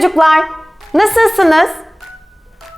çocuklar. Nasılsınız?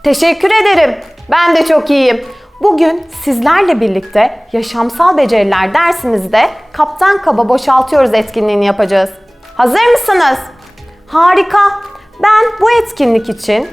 Teşekkür ederim. Ben de çok iyiyim. Bugün sizlerle birlikte yaşamsal beceriler dersimizde kaptan kaba boşaltıyoruz etkinliğini yapacağız. Hazır mısınız? Harika. Ben bu etkinlik için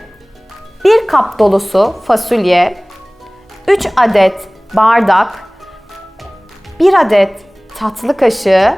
bir kap dolusu fasulye, 3 adet bardak, 1 adet tatlı kaşığı,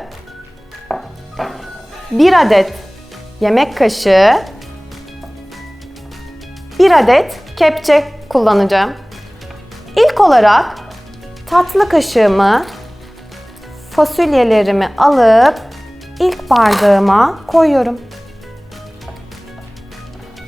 1 adet yemek kaşığı, 1 adet kepçe kullanacağım. İlk olarak tatlı kaşığımı fasulyelerimi alıp ilk bardağıma koyuyorum.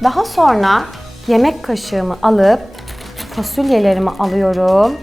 Daha sonra yemek kaşığımı alıp fasulyelerimi alıyorum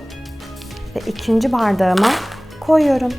ve ikinci bardağıma koyuyorum.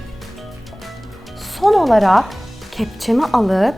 Son olarak kepçemi alıp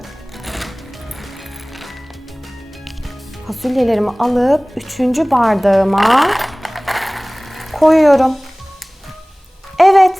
fasulyelerimi alıp üçüncü bardağıma koyuyorum. Evet.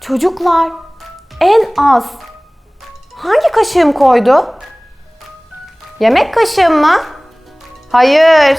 Çocuklar en az hangi kaşığım koydu? Yemek kaşığım mı? Hayır.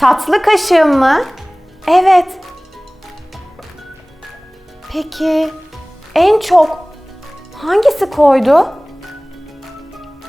Tatlı kaşığım mı? Evet. Peki en çok hangisi koydu?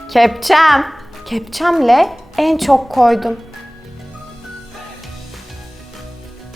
Kepçem. Kepçemle en çok koydum.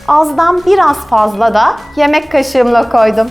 Azdan biraz fazla da yemek kaşığımla koydum.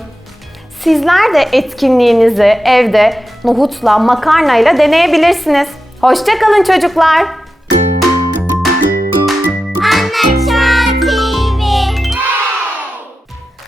Sizler de etkinliğinizi evde nohutla, makarnayla deneyebilirsiniz. Hoşçakalın çocuklar.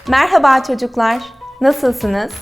Merhaba çocuklar. Nasılsınız?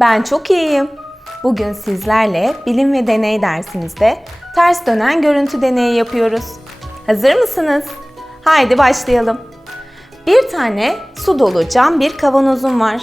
Ben çok iyiyim. Bugün sizlerle bilim ve deney dersimizde ters dönen görüntü deneyi yapıyoruz. Hazır mısınız? Haydi başlayalım. Bir tane su dolu cam bir kavanozum var.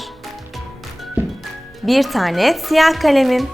Bir tane siyah kalemim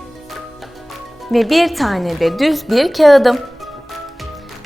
ve bir tane de düz bir kağıdım.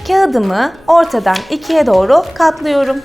Kağıdımı ortadan ikiye doğru katlıyorum.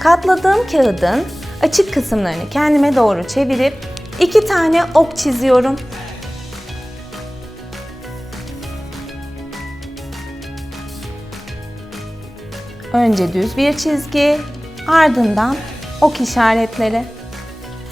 Katladığım kağıdın açık kısımlarını kendime doğru çevirip iki tane ok çiziyorum. Önce düz bir çizgi, ardından ok işaretleri.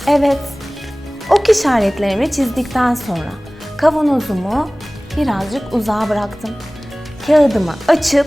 Evet, ok işaretlerimi çizdikten sonra kavanozumu birazcık uzağa bıraktım. Kağıdımı açıp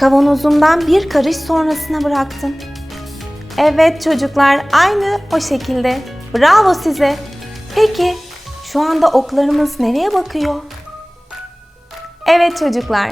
kavanozumdan bir karış sonrasına bıraktım. Evet çocuklar aynı o şekilde. Bravo size. Peki şu anda oklarımız nereye bakıyor? Evet çocuklar.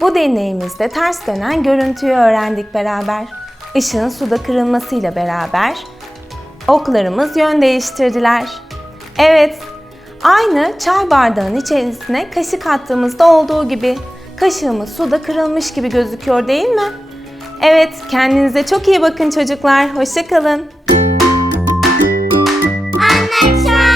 Bu deneyimizde ters dönen görüntüyü öğrendik beraber. Işığın suda kırılmasıyla beraber oklarımız yön değiştirdiler. Evet, aynı çay bardağının içerisine kaşık attığımızda olduğu gibi kaşığımız suda kırılmış gibi gözüküyor değil mi? Evet, kendinize çok iyi bakın çocuklar. Hoşçakalın.